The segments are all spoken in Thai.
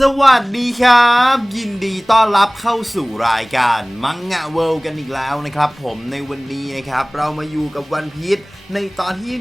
สวัสดีครับ ยินดีต้อนรับเข้าสู่รายการมังงะเวิลด์กันอีกแล้วนะครับ ผมในวันนี้นะครับ เรามาอยู่กับวันพีชในตอนที่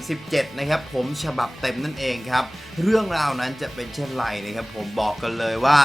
1017 นะครับ ผมฉบับเต็มนั่นเองครับ เรื่องราวนั้นจะเป็นเช่นไรนะครับ ผมบอกกันเลยว่า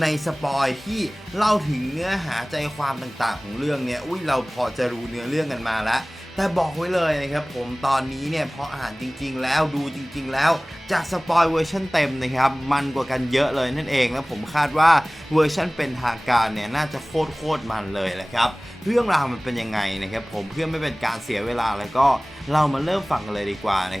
ในสปอยที่เล่าถึงเนื้อหาใจความต่างๆ ของเรื่องเนี่ยอุ้ยเราพอจะรู้เนื้อเรื่องกันมาแล้ว แต่บอกไว้เลยนะครับผมตอนนี้เนี่ยพออ่านจริง ๆ แล้วดูจริง ๆ แล้วจากสปอยเวอร์ชันเต็มนะครับมันกว่ากันเยอะเลยนั่นเอง แล้วผมคาดว่าเวอร์ชันเป็นทางการเนี่ยน่าจะโคตรโคตรมันเลยแหละครับเรื่องราวมันเป็นยังไงนะครับผมเพื่อไม่เป็นการเสียเวลาแล้วก็เรามาเริ่มฟังกันเลยดีกว่านะ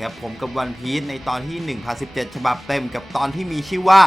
ครับผมกับวันพีชในตอนที่ 1017 ฉบับเต็ม กับตอนที่มีชื่อว่า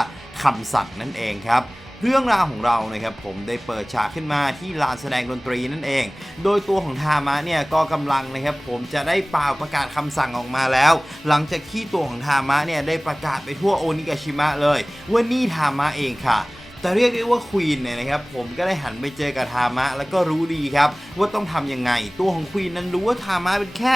คำสั่งนั่นเองครับ เรื่องราวของเรานะครับผมได้เปิดฉากขึ้นมาที่ลานแสดงดนตรีนั่นเอง โดยตัวของทามะเนี่ยก็กำลังนะครับผมจะได้เป่าประกาศคำสั่งออกมาแล้ว หลังจากที่ตัวของทามะเนี่ยได้ประกาศไปทั่วโอนิกาชิมะเลยว่านี่ทามะเองค่ะแต่เรียกได้ว่าควีนเนี่ยนะครับผมก็ได้หันไปเจอกับทามะ แล้วก็รู้ดีครับ ว่าต้องทำยังไง ตัวของควีนนั้นรู้ว่าทามะเป็นแค่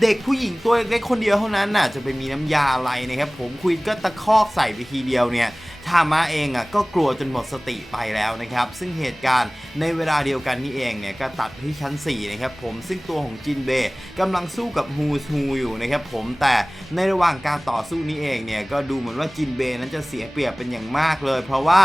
เด็กผู้หญิงตัวเล็กคนเดียวเท่านั้นน่ะจะไปมีน้ำยาอะไรนะครับผมควีนก็ตะคอกใส่ไปทีเดียวเนี่ยทามะเองอะก็กลัวจนหมดสติไปแล้วนะครับ ซึ่งเหตุการณ์ในเวลาเดียวกันนี่เองเนี่ยก็ตัดที่ชั้น 4 นะครับผมซึ่งตัวของจินเบย์กำลังสู้กับฮูฮูอยู่นะครับผมแต่ในระหว่างการต่อสู้นี้เองเนี่ยก็ดูเหมือนว่าจินเบย์นั้นจะเสียเปรียบเป็นอย่างมากเลย เพราะว่า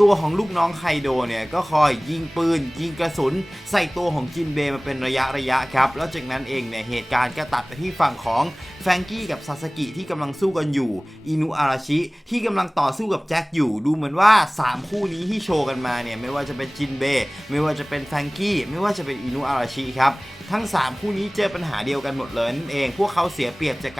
ตัวของลูกน้องไคโดเนี่ยก็คอยยิงปืน ยิงกระสุน ใส่ตัวของจินเบมาเป็นระยะระยะครับ แล้วจากนั้นเองเนี่ยเหตุการณ์ก็ตัดไปที่ฝั่งของแฟงกี้กับซาสกิที่กำลังสู้กันอยู่อินุอาราชิที่กำลังต่อสู้กับแจ็คอยู่ดูเหมือนว่า 3 คู่นี้ที่โชว์กันมาเนี่ยไม่ว่าจะเป็นจินเบไม่ว่าจะเป็นแฟงกี้ไม่ว่าจะเป็นอินุอาราชิครับทั้ง 3 คู่นี้เจอปัญหาเดียวกันหมดเลยนั่นเอง พวกเขาเสียเปรียบจาก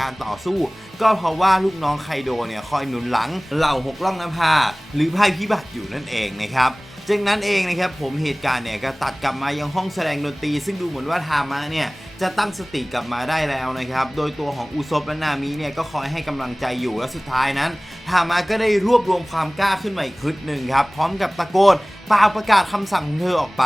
การต่อสู้ ก็เพราะว่าลูกน้องไคโดเนี่ยคอยหนุนหลังเหล่าหกล่องน้ำพาหรือไพ่พิบัติอยู่นั่นเองนะครับจากนั้นเองนะครับผมเหตุการณ์เนี่ยก็ตัดกลับมายังห้องแสดงดนตรี ซึ่งดูเหมือนว่าทามะเนี่ยจะตั้งสติกลับมาได้แล้วนะครับ โดยตัวของอุซบและนามิเนี่ยก็คอยให้กำลังใจอยู่และสุดท้ายนั้น ทามะก็ได้รวบรวมความกล้าขึ้นมาอีกคึดหนึ่งครับ พร้อมกับตะโกนเปล่าประกาศคำสั่งของเธอออกไป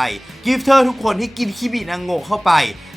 กิฟเธอทุกคนให้กินคิบินางโงเข้าไป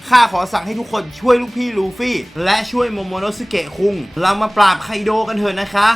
ข้าขอสั่งให้ทุกคนช่วยลูกพี่ลูฟี่ และช่วยโมโมโนสุเกะคุง เรามาปราบไคโดกันเถอะนะคะ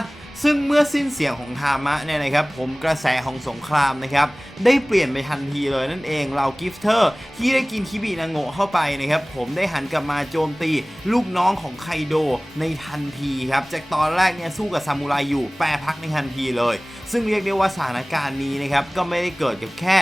ซึ่งเมื่อสิ้นเสียงของทามะเนี่ยนะครับผมกระแสของสงครามนะครับได้เปลี่ยนไปทันทีเลยนั่นเองเรากิฟเตอร์ที่ได้กินคิบินางโงะเข้าไปนะครับผมได้หันกลับมาโจมตีลูกน้องของไคโดในทันทีครับจากตอนแรกเนี่ยสู้กับซามูไรอยู่แปรพักในทันทีเลย ซึ่งเรียกได้ว่าสถานการณ์นี้นะครับก็ไม่ได้เกิดกับแค่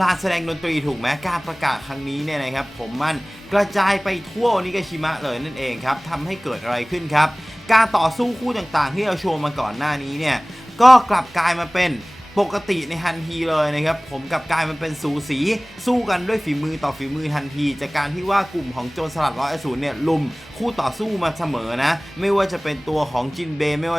ลานแสดงดนตรีถูกไหมการประกาศครั้งนี้เนี่ยนะครับผมมันกระจายไปทั่วนิกาชิมะเลยนั่นเองครับทำให้เกิดอะไรขึ้นครับ การต่อสู้คู่ต่างๆ ที่เราโชว์มาก่อนหน้านี้เนี่ยก็กลับกลายมาเป็น ปกติในทันทีเลยนะครับผมกับกายมาเป็นสูสี สู้กันด้วยฝีมือต่อฝีมือทันที จากการที่ว่ากลุ่มของโจรสลัดร้อยอสูรเนี่ยลุมคู่ต่อสู้มาเสมอนะ ไม่ว่าจะเป็นตัวของจินเบย์ไม่ว่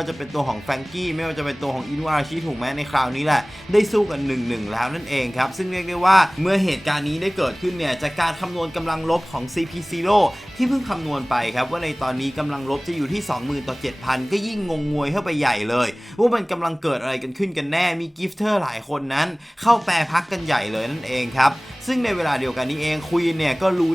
าจะเป็นตัวของแฟรงกี้ไม่ว่าจะเป็นตัวของอินุอาชิถูกไหมในคราวนี้แหละ ได้สู้กัน1นหนึ่งแล้วนั่นเองครับ ซึ่งเรียกได้ว่าเมื่อเหตุการณ์นี้ได้เกิดขึ้นเนี่ยจากการคำนวณกำลังลบของ CP0 ที่เพิ่งคำนวณไปครับว่าในตอนนี้กำลังลบจะอยู่ที่ 20,000ต่อ7,000 ก็ยิ่งงงงวยเข้าไปใหญ่เลย ว่ามันกำลังเกิดอะไรกันขึ้นกันแน่มีกิฟเตอร์หลายคนนั้น เข้าแปรพักกันใหญ่เลยนั่นเองครับ ซึ่งในเวลาเดียวกันนี้เองควีนเนี่ยก็รู้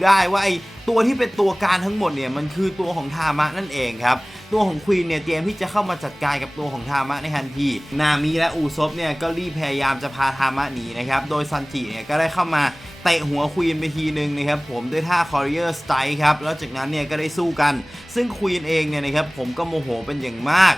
ได้ว่าไอตัวที่เป็นตัวการทั้งหมดเนี่ยมันคือตัวของทามะนั่นเองครับตัวของควีนเนี่ยเตรียมที่จะเข้ามาจัดการกับตัวของทามะในทันที นามิและอูซบเนี่ยก็รีบพยายามจะพาทามะหนีนะครับ โดยซันจิเนี่ยก็ได้เข้ามาเตะหัวควีนไปทีนึงนะครับผมด้วยท่าคอริเออร์สไตล์ครับ แล้วจากนั้นเนี่ยก็ได้สู้กัน ซึ่งควีนเองเนี่ยนะครับผมก็โมโหเป็นอย่างมาก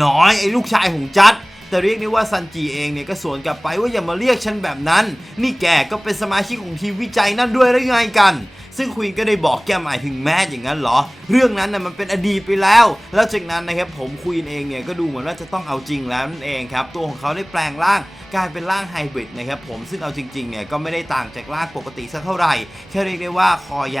น้อยไอ้ลูกชายของจัด แต่เรียกได้ว่าซันจีเองเนี่ยก็สวนกลับไปว่าอย่ามาเรียกฉันแบบนั้น นี่แกก็เป็นสมาชิกของทีมวิจัยนั่นด้วยหรือไงกัน ซึ่งควีนก็ได้บอกแกหมายถึงแมทอย่างนั้นเหรอ เรื่องนั้นน่ะมันเป็นอดีตไปแล้ว แล้วจากนั้นนะครับผมควีนเองเนี่ยก็ดูเหมือนว่าจะต้องเอาจริงแล้วนั่นเองครับ ตัวของเขาได้แปลงร่างกลายเป็นร่างไฮบริดนะครับผมซึ่งเอาจริงๆเนี่ยก็ไม่ได้ต่างจากร่างปกติสักเท่าไหร่ แค่เรียกได้ว่าคอย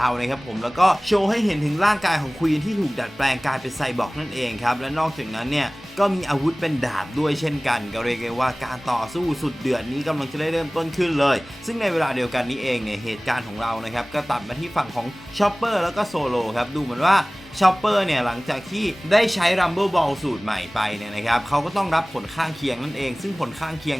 าวนะครับผมแล้วก็โชว์ให้เห็นถึงร่างกายของควีนที่ถูกดัดแปลงกลายเป็นไซบอร์กนั่นเองครับและนอกจากนั้นเนี่ย ก็มีอาวุธเป็นดาบด้วยเช่นกัน ก็เรียกได้ว่าการต่อสู้สุดเดือดนี้กำลังจะได้เริ่มต้นขึ้นเลย ซึ่งในเวลาเดียวกันนี้เองเนี่ยเหตุการณ์ของเรานะครับก็ตัดมาที่ฝั่งของชอปเปอร์แล้วก็โซโลครับดูเหมือนว่า ชอปเปอร์เนี่ยหลังจากที่ได้ใช้ Rumble Ball สูตรใหม่ไปเนี่ยนะครับเขาก็ต้องรับผลข้างเคียงนั่นเอง ซึ่งผลข้างเคียง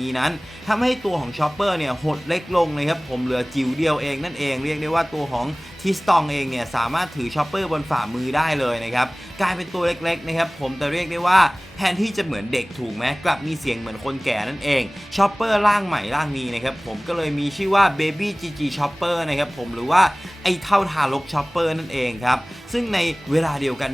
นี้นั้นทำให้ตัวของชอปเปอร์เนี่ยหดเล็กลงนะครับผมเหลือจิ๋วเดียวเองนั่นเองเรียกได้ว่าตัวของทิสตองเองเนี่ยสามารถถือชอปเปอร์บนฝ่ามือได้เลยนะครับกลายเป็นตัวเล็กๆนะครับผมแต่เรียกได้ว่าแทนที่จะเหมือนเด็กถูกไหมกลับมีเสียงเหมือนคนแก่นั่นเองชอปเปอร์ร่างใหม่ร่างนี้นะครับผมก็เลยมีชื่อว่า Baby GG Chopper นะครับผมหรือว่า อ้เท่าทารกช็อปเปอร์นั่นเองครับซึ่งในเวลาเดียวกัน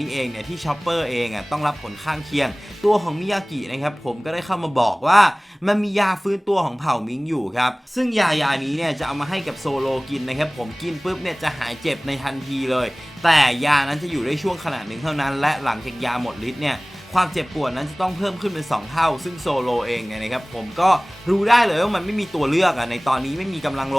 นี้เองเนี่ยที่ช็อปเปอร์เองอะต้องรับผลข้างเคียง ตัวของมิยากินะครับผมก็ได้เข้ามาบอกว่ามันมียาฟื้นตัวของเผ่ามิงอยู่ครับซึ่งยายานี้เนี่ยจะเอามาให้กับโซโลกินนะครับผมกินปุ๊บเนี่ยจะหายเจ็บในทันทีเลย แต่ยานั้นจะอยู่ได้ช่วงขนาดหนึ่งเท่านั้น และหลังจากยาหมดฤทธิ์เนี่ย ความเจ็บปวดนั้นจะต้องเพิ่มขึ้นเป็น 2 เท่า ซึ่งโซโลเองเนี่ยนะครับผมก็รู้ได้เลยว่ามันไม่มีตัวเลือกอะในตอนนี้ไม่มีกำลังล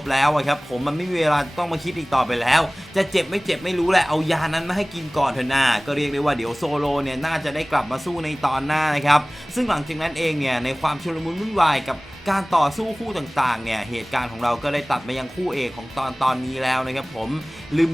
บแล้วอะครับผมมันไม่มีเวลาต้องมาคิดอีกต่อไปแล้ว จะเจ็บไม่เจ็บไม่รู้แหละเอายานั้นมาให้กินก่อนเถอะนาก็เรียกได้ว่าเดี๋ยวโซโลเนี่ยน่าจะได้กลับมาสู้ในตอนหน้านะครับซึ่งหลังจากนั้นเองเนี่ยในความชุลมุนวุ่นวายกับ การต่อสู้คู่ต่างๆเนี่ยเหตุการณ์ของเราก็ได้ตัดมายังคู่เอกของตอนตอนนี้แล้วนะครับผม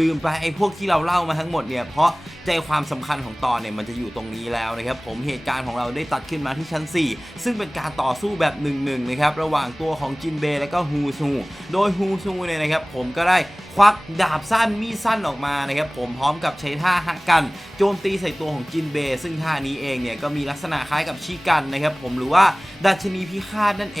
ลืมๆไปไอ้พวกที่เราเล่ามาทั้งหมดเนี่ยเพราะใจความสำคัญของตอนเนี่ยมันจะอยู่ตรงนี้แล้วนะครับผมเหตุการณ์ของเราได้ตัดขึ้นมาที่ชั้น 4 ซึ่งเป็นการต่อสู้แบบ1นึนะครับระหว่างตัวของจินเบและก็ฮูซูโดยฮูซูเนี่ยนะครับผมก็ได้ ควักดาบสั้นมีสั้นออกมานะครับผมพร้อมกับใช้ท่าหักกัน โจมตีใส่ตัวของจินเบ ซึ่งท่านี้เองเนี่ยก็มีลักษณะคล้ายกับชีกันนะครับผมหรือว่าดัชนีพิฆาตนั่นเ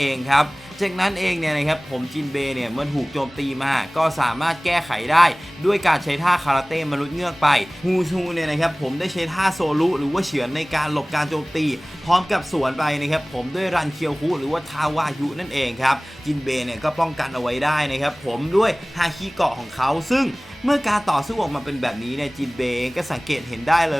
องครับ จากนั้นเองเนี่ยนะครับผมจินเบเนี่ยมันถูกโจมตีมา ก็สามารถแก้ไขได้ด้วยการใช้ท่าคาราเต้มนุษย์เงือกไปฮูชูเนี่ยนะครับผมได้ใช้ท่าโซลุหรือว่าเฉือนในการหลบการโจมตี พร้อมกับสวนไปนะครับผมด้วยรันเคียวคุหรือว่าทาวายุนั่นเองครับจินเบเนี่ยก็ป้องกันเอาไว้ได้นะครับผมด้วยฮาคิเกาะของเขาซึ่ง เมื่อการต่อสู้ออกมาเป็นแบบนี้เนี่ยจินเบงก็สังเกตเห็นได้เล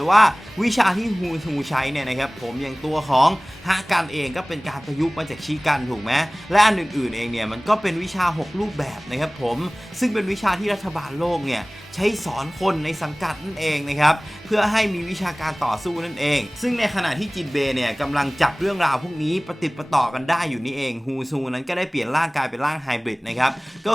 ยว่า วิชาที่ฮูซูใช้เนี่ยนะครับผมอย่างตัวของฮะกันเองก็เป็นการประยุกต์มาจากชีกันถูกไหมและอันอื่นๆเองเนี่ยมันก็เป็นวิชา 6 รูปแบบนะครับผมซึ่งเป็นวิชาที่รัฐบาลโลกเนี่ย ช้สอนคนในสังกัดนั่นเองนะครับเพื่อให้มีวิชาการต่อสู้นั่นเอง ซึ่งในขณะที่จินเบเนี่ยกำลังจับเรื่องราวพวกนี้ประติดประต่อกันได้อยู่นี่เองฮูซูนั้นก็ได้เปลี่ยนร่างกายเป็นร่างไฮบริดนะครับก็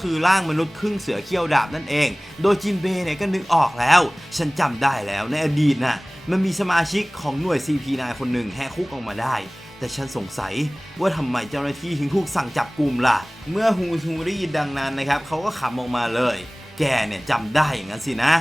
คือร่างมนุษย์ครึ่งเสือเขี้ยวดาบนั่นเอง โดยจินเบเนี่ยก็นึกออกแล้ว ฉันจำได้แล้วในอดีตน่ะมันมีสมาชิกของหน่วย CP9 คนหนึ่งแหกคุกออกมาได้ แต่ฉันสงสัยว่าทำไมเจ้าหน้าที่ถึงถูกสั่งจับกลุ่มล่ะ เมื่อฮูซูได้ยินดังนั้นนะครับเขาก็ขำออกมาเลย แกเนี่ยจำได้อย่างนั้นสินะ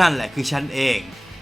นั่นแหละคือฉันเอง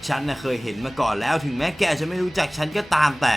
ฉันน่ะเคยเห็นมาก่อนแล้วถึงแม้แกจะไม่รู้จักฉันก็ตามแต่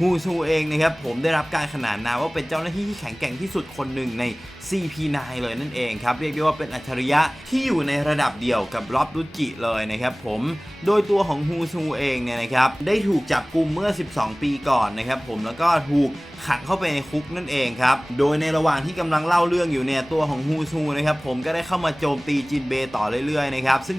ฮูซูเองนะครับผมได้รับการขนานนามว่าเป็นเจ้าหน้าที่ที่แข็งแกร่งที่สุดคนหนึ่งใน CP9 เลยนั่นเองครับ เรียกได้ว่าเป็นอัจฉริยะที่อยู่ในระดับเดียวกับล็อบรุจิเลยนะครับผมโดยตัวของฮูซูเองเนี่ยนะครับได้ถูกจับกลุ่มเมื่อ 12 ปีก่อนนะครับผมแล้วก็ถูกขังเข้าไปในคุกนั่นเองครับ โดยในระหว่างที่กำลังเล่าเรื่องอยู่เนี่ยตัวของฮูซูนะครับผมก็ได้เข้ามาโจมตีจินเบต่อเรื่อยๆนะครับซึ่ง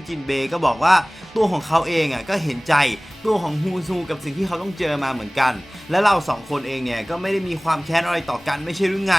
จินเบก็บอกว่าตัวของเขาเองอะก็เห็นใจ ตัวของฮูซูกับสิ่งที่เขาต้องเจอมาเหมือนกัน และเราสองคนเองเนี่ยก็ไม่ได้มีความแค้นอะไรต่อกันไม่ใช่หรือไง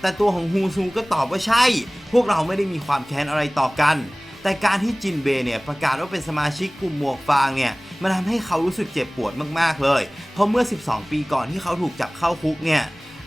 แต่ตัวของฮูซูก็ตอบว่าใช่ พวกเราไม่ได้มีความแค้นอะไรต่อกัน แต่การที่จินเบเนี่ยประกาศว่าเป็นสมาชิกกลุ่มหมวกฟางเนี่ยมันทำให้เขารู้สึกเจ็บปวดมากๆเลย เพราะเมื่อ 12 ปีก่อนที่เขาถูกจับเข้าคุกเนี่ย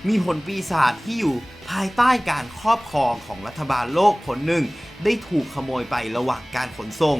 มีผลปีศาจที่อยู่ภายใต้การครอบครองของรัฐบาลโลกผลหนึ่ง ได้ถูกขโมยไประหว่างการขนส่ง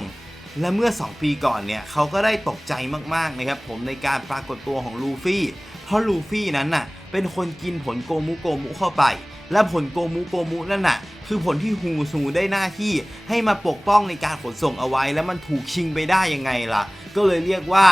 และเมื่อ 2 ปีก่อนเนี่ยเขาก็ได้ตกใจมากๆนะครับผมในการปรากฏตัวของลูฟี่ เพราะลูฟี่นั้นน่ะเป็นคนกินผลโกมุโกมุเข้าไป และผลโกมุโกมุนั่นน่ะคือผลที่ฮูซูได้หน้าที่ให้มาปกป้องในการขนส่งเอาไว้ แล้วมันถูกชิงไปได้ยังไงล่ะ ก็เลยเรียกว่า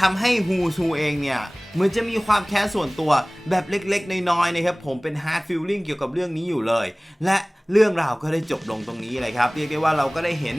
ทำให้ฮูซูเองเนี่ยเหมือนจะมีความแค้นส่วนตัวแบบเล็กๆ น้อยๆนะครับผมเป็นฮาร์ดฟิลลิ่งเกี่ยวกับเรื่องนี้อยู่เลย และเรื่องราวก็ได้จบลงตรงนี้เลยครับ เรียกได้ว่าเราก็ได้เห็น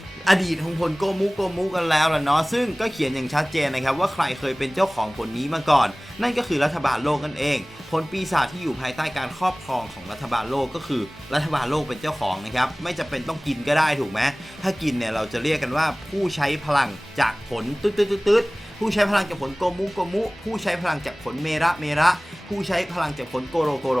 อดีตของผลโกมุโกมุกันแล้วล่ะเนาะซึ่งก็เขียนอย่างชัดเจนนะครับว่าใครเคยเป็นเจ้าของผลนี้มาก่อน นั่นก็คือรัฐบาลโลกนั่นเอง ผลปีศาจที่อยู่ภายใต้การครอบครองของรัฐบาลโลกก็คือ รัฐบาลโลกเป็นเจ้าของนะครับไม่จำเป็นต้องกินก็ได้ถูกไหมถ้ากินเนี่ยเราจะเรียกกันว่าผู้ใช้พลังจากผลตึ๊ดตึ๊ดตึ๊ดตืดผู้ใช้พลังจากผลโกมุโกมุ ผู้ใช้พลังจากผลเมระเมระ ผู้ใช้พลังจากผลโกโรโกโร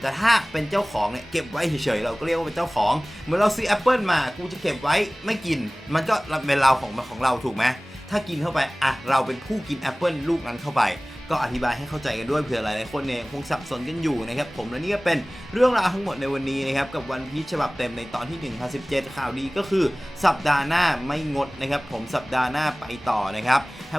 แต่ถ้าเป็นเจ้าของเนี่ยเก็บไว้เฉยๆเราก็เรียกว่าเป็นเจ้าของ เหมือนเราซื้อแอปเปิลมากูจะเก็บไว้ไม่กิน มันก็เป็นเราของของเราถูกไหมถ้ากินเข้าไปอะเราเป็นผู้กินแอปเปิลลูกนั้นเข้าไป ก็อธิบายให้เข้าใจกันด้วยเผื่อหลายๆคนเนี่ยคงสับสนกันอยู่นะครับผมและนี่ก็เป็นเรื่องราวทั้งหมดในวันนี้นะครับกับวันพีชฉบับเต็มในตอนที่ 1017 ข่าวดีก็คือ สัปดาห์หน้าไม่งดนะครับผมสัปดาห์หน้าไปต่อนะครับท่า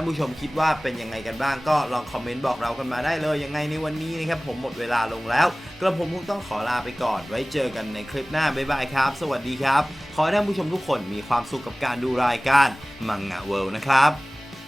นผู้ชมคิดว่าเป็นยังไงกันบ้างก็ลองคอมเมนต์บอกเรากันมาได้เลยยังไงในวันนี้นะครับผมหมดเวลาลงแล้ว กระผมคงต้องขอลาไปก่อน ไว้เจอกันในคลิปหน้าบ๊ายบายครับ สวัสดีครับ ขอให้ท่านผู้ชมทุกคนมีความสุขกับการดูรายการมังงะเวิลด์นะครับ